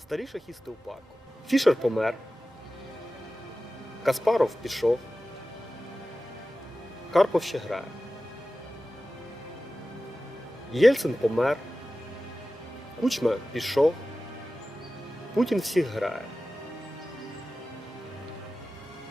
Старі шахісти у парку. Фішер помер. Каспаров пішов. Карпов ще грає. Єльцин помер. Кучма пішов. Путін всіх грає.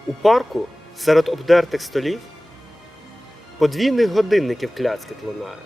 У парку серед обдертих столів подвійних годинників кляцькіт лунає.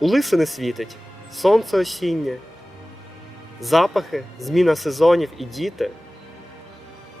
У лисини світить сонце осіннє, запахи, зміна сезонів і діти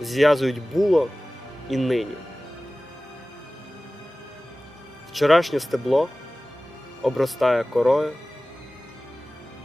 зв'язують було і нині. Вчорашнє стебло обростає корою,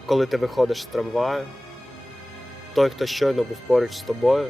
коли ти виходиш з трамваю, той, хто щойно був поруч з тобою,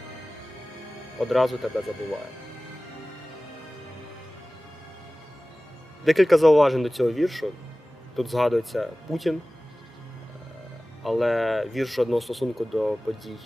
одразу тебе забуває. Декілька зауважень до цього віршу. Тут згадується Путін, але вірш жодного стосунку до подій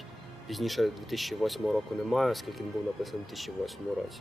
пізніше 2008 року немає, оскільки він був написаний у 2008 році.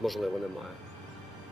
Можливо, немає.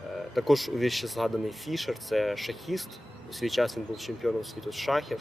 Е, Також у вірші згаданий Фішер, це шахіст. У свій час він був чемпіоном світу з шахів,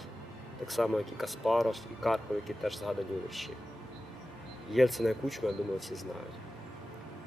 так само, як і Каспаров, і Карпов, які теж згадані у вірші. Єльцина і Кучма, я думаю, всі знають.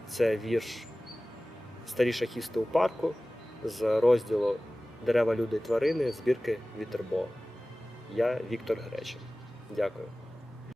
Це вірш Старі шахісти у парку з розділу Дерева, люди тварини збірки Вітербо. Я Віктор Гречин. Дякую.